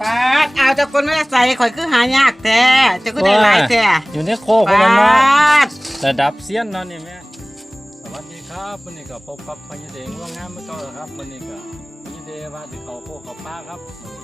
ปาดเอาเจากคนไม่ได้ใส่ข่อยคือหายากแท้เจะก็ได้หลายแท้อยู่ในโคกปคนละเนาะาดระดับเซียนเนาะนี่แม่สวัสดีครับวันนี้ก็พบกับพญเดงว่างามเมื่อเก่าแล้วครับวันนี้ก็พญเดว่าสิเขาโคกเขาป้าครับวันนี้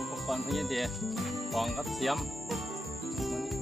อุปกรณ์พญเดของกับเสียมวันนี้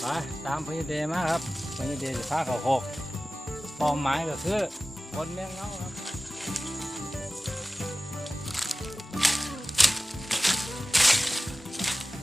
ไปตามพญเดมาครับพญเดจะพาเขาโคกเป้าหมายก็คือคนแมงเงาครับ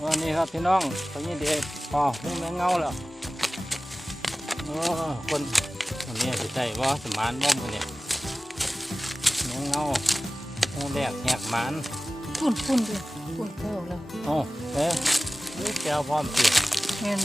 วันนี้ครับพี่น้องพญเดพอหูแมงเงาแล้วโอ้คนวันนี้จะใจว่าสมานบ่มคนเนี่ยเงาเงาโอ้แรกแหกหมันปุ่นปุ่นดิปุ่นเท่าแล้วโอ้เอ๊ะนี่แก้วพร้อมสิเห็น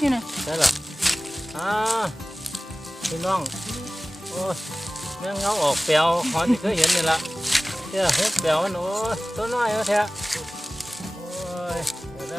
นี่นะใช่หรออ่าพี่น้องโอ้ยแม่งเงาออกเปลวหอนที่เคยเห็นนี่ละเจ้าเฮ็ดเปลวมันโอ้ยตัวน้อยเอาแท้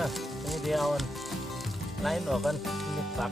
อตัวเดียวมันไล่หนออกกันนี่ปัก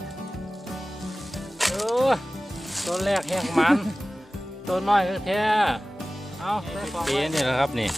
โอ้ยตัวแรกแหกมัน ตัวน้อยก็แท้เอาปีนี่แหละครับนี่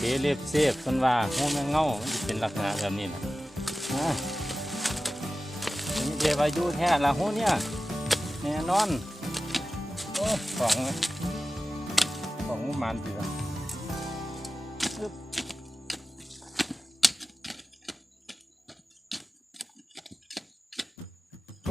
ปีเรียบเสียบคนว่าหูแมงเงามันจะเป็นลักษณะแบบนี้นะนี่เดี๋ยวอายุแท้ละหูเนี่ยแน่นอนโอ้ของของมันสิละอึ๊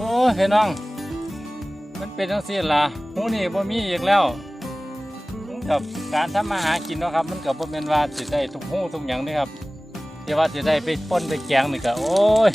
อ้ยพี่น้อง มันเป็นทั้งสิ้นละหูนี่บ่มีอีกแล้วกับการทำมาหากินเนาะครับ มันกับบ่แม่นว่าสิได้ทุกหูทุกอย่างเด้ครับที่ว่าสิได้ไปป่นไปแกงนี่ก็โอ้ย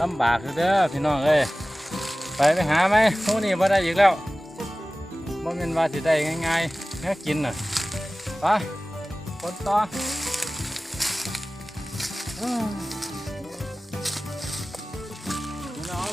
ลำบากคือเด้อพี่น้องเอ้ยไปไปหาไหมหูนี่บ่ได้อีกแล้วบ่แม่นว่าสิได้ง่ายๆแค่กินน่ะไปคนต่อ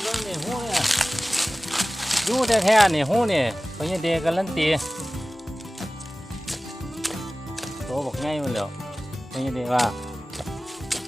เบิ่งนี่หูเนี่ยอยู่แท้ๆนี่หูนี่พญเดกันลันตีโตบอกง่ายมันแล้วพญเดว่า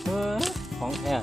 เออของแท้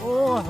โอ้ย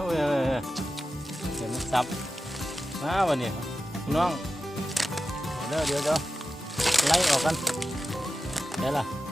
เดี๋ยวมันซับมาวันนี้น้องเดี๋ยวเดี๋ยวเดี๋ยวไล่ออกกันเดี๋ยวล่ะ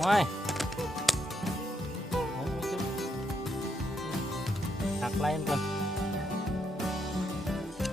ห้อยหักไล่มันก่อน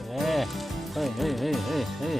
เฮ้ยเฮ้ยเฮ้ยเฮ้ยเฮ้ย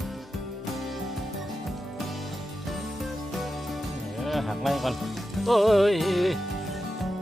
หักไล่ก่อนโอ้ยเฮ้ย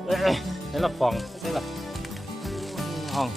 เฮ้ยเฮ้ยใส่ละฟองใส่ละห้อง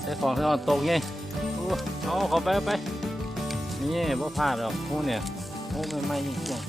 ใส่ฟองใส่ฟองตกไงเอาเข้าไปไปนี่บ่พลาดหรอกพวกเนี่ยโอ้ไม่ไม่ยิ่งเกี่ยง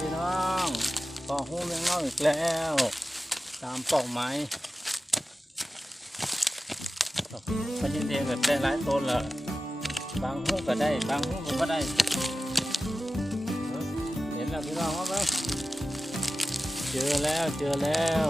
พี่น้องต่อหูแมงเงาอีกแล้ว ตามป้าหมายมันยินดีแบบได้หลายต้นละบางหูก็ได้ บางหูก็บ่ได้ เห็นแล้วพี่น้องว่าไหมเจอแล้วเจอแล้ว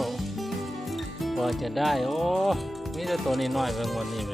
กว่าจะได้ โอ้มีแต่ตัวนี้น้อยเพิ่งวันนี้ไหม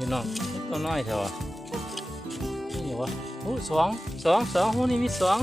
พี่น้องนี่ตัวน้อยเถอะนี่วะโอ้สองสองสองหูนี่มีสอง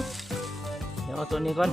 เดี๋ยวเอาตัวนี้ก่อน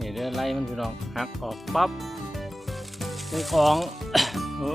นี่เดือไล่มันพี่น้องหักออกปั๊บในของ โอ้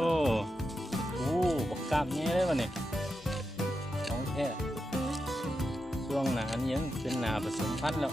โหบักกามเงี้ยเลยวันนี้ของแท้ช่วงหนานี้ยังเป็นหนาผสมพันธุ์แล้ว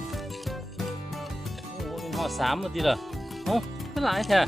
โอ้โหเป็นห่อสามหมดทีเหรอโอ้ก็หลายแท้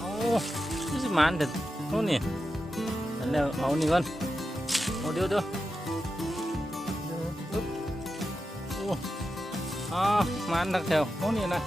โอ้ยี่สิบมันแต่โน่นนี่แล้วเอานี่ก่อนเอาเดี๋ยวเดี๋ยวเดี๋ยวปึ๊บโอ้ อ๋อมันนักแถวโน่นนี่นะ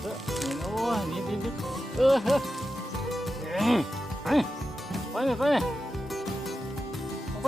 เออนี่โอ้นี่นี่นี่เออเฮ้ยไปไปไปไป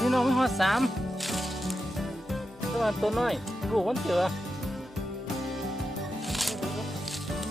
นี่น้องไม่หอดสามตัวตัวน้อยลูกมันเจอ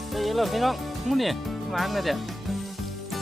ได้ยินแล้วพี่น้องมูนี่มันนะเดี๋ยว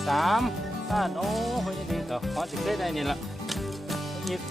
สามสามโอ้ยยังดีก็หอดถึงได้ได้นี่ละอีก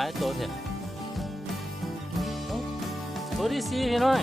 หลายตัวเถอะตัวที่สี่พี่น้อย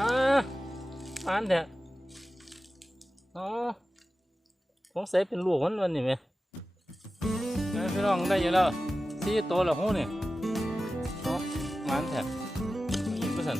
อ่าอ่านเถอะอ๋อสงสัยเป็นลูกมันวันนี้ไหมเอ้ยพี่น้องได้อยังแล้วสี่ตัวแล้วหูนี่เนาะมันมันแท้มีอีกประสัน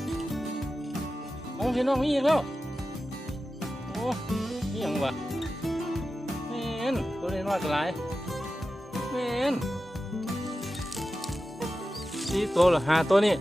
โอ้พี่น้องมีอีกแล้วโอ้นี่ยังวะเมนตัวนี้น้อยกว่าหลายเมน สี่ตัวหรอห้าตัวนี่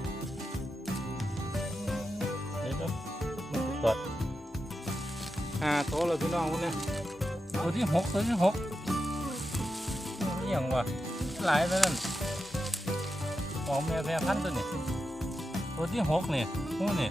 เดี๋ยวมันจะตอดห้าตัวเลยพี่น้องพวกเนี้ยตัวที่หกตัวที่หกนี่ยังวะหลายแล้วนั่นออกแม่แพร่พันตัวนี้ตัวที่หกเนี่ยหูนี่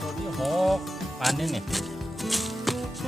ตัวที่หกปานนี้เนี่ย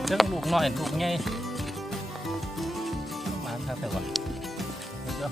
เจ้าลูกน้อยลูกใหญ่ เดี๋ยว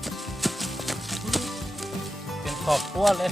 เป็นขอบครัวเลย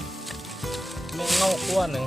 แมงเงาครัวหนึ่ง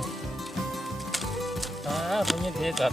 อ่าพวกนี้เทกับ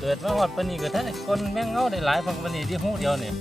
เกิดมาหอดปนีเกิดท่านคนแม่งเงาได้หลายพันปนีที่หูเดียวเนี่ย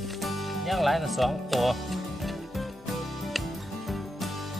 ย่างหลายกับสองตัว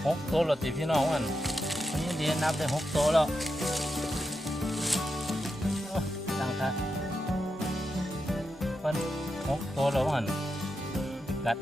หกตัวแล้วติพี่น้องมันอันนี้เดียนับได้หกตัวแล้วดังค่ะมันหกตัวแล้วมัน กัด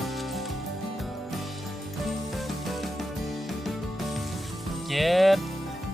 เจ็ด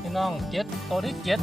พี่น้องเจ็ดตัวที่เจ็ด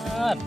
เอิ้น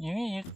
อย่างนี้อีก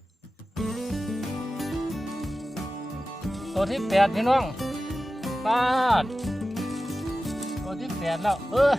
ตัวที่แปดพี่น้องปาดตัวที่แปดแล้ว เออ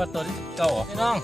ว่าตัวที่เก้าพี่น้อง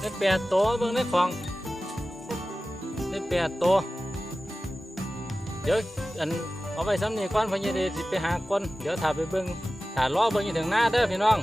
ได้แปดตัวเบิ่งในของได้แปดตัวเดี๋ยวอันเอาไปซ้ำนี่ก้อนพญเดชสิไปหาก้นเดี๋ยวถ่าไปเบิ่งถ่ารอเบิ่งอยู่ถึงหน้าเด้อพี่น้อง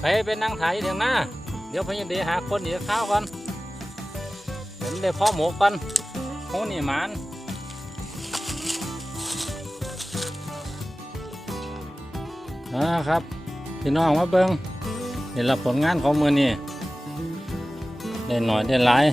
ไปเป็นนั่งถ่ายอยู่ถียงหน้า เดี๋ยวพญเดชหาคนเดี๋ยวข้าวก่อนเดี๋ยวได้พ่อหมูก่อนโอ้นี่หมานอ่าครับพี่น้องมาเบิ้ง นี่ละผลงานของมือนี่ได้หน่อยได้หลาย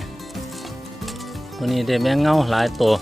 วันนี้ได้แมงเงาหลายตัว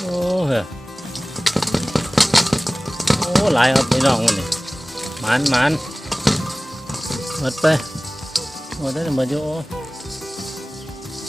โอ้เฮ้ยโอ้หลายครับพี่น้องวันนี้หมานหมานหมดไปหมดได้หมดอยู่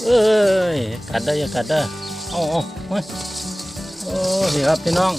เอ้ยกัดได้ยังกัดได้อเอาเอาเฮ้ยโอ้พี่ครับพี่น้อง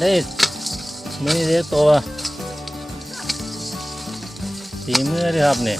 ได้มือเรียกตัว สีมือเลยครับเนี่ย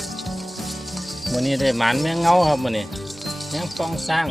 วันนี้ได้หมันแมงเงาครับวันนี้แมงปองสร้าง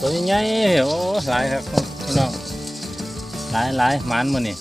ตัวใหญ่โอ้หลายครับพี่น้องหลายหลายหมันมันนี่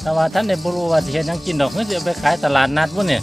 แต่ว่าท่านได้บรูว่าสิเฮ็ดหยังกินดอกเฮ้ยจะไปขายตลาดนัดวะเนี่ย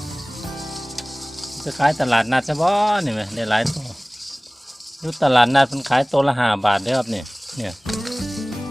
ไปขายตลาดนัดใช่บ่นี่ไหมได้หลายตัวยู่ตลาดนัดมันขายตัวละห้าบาทเด้อครับเนี่ยเนี่ย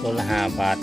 ตัวละห้าบาท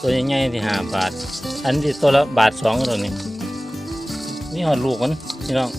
ตัวใหญ่ๆที่ห้าบาท อันที่ตัวละบาทสองตัวนี้ นี่หอดลูกมันพี่น้อง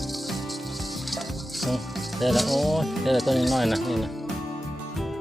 อืมเด้อละโอ้เด้อละตัวน้อยๆนะนี่นะ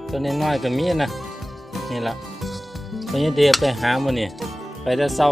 ตัวน้อยๆก็มีนะนี่ละตัวนี้เดียวไปหามันนี่ไปได้เศร้า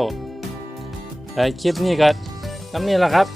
แต่คลิปนี้ก็ทำนี่แหละครับ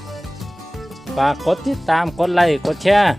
ฝากกดติดตามกดไลค์กดแชร์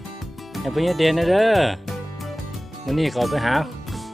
ให้พื่เดนนะเด้อวันนี้เขาไปหา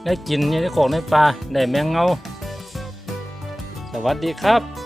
ได้กินในโขกในปลาได้แมงเงาสวัสดีครับ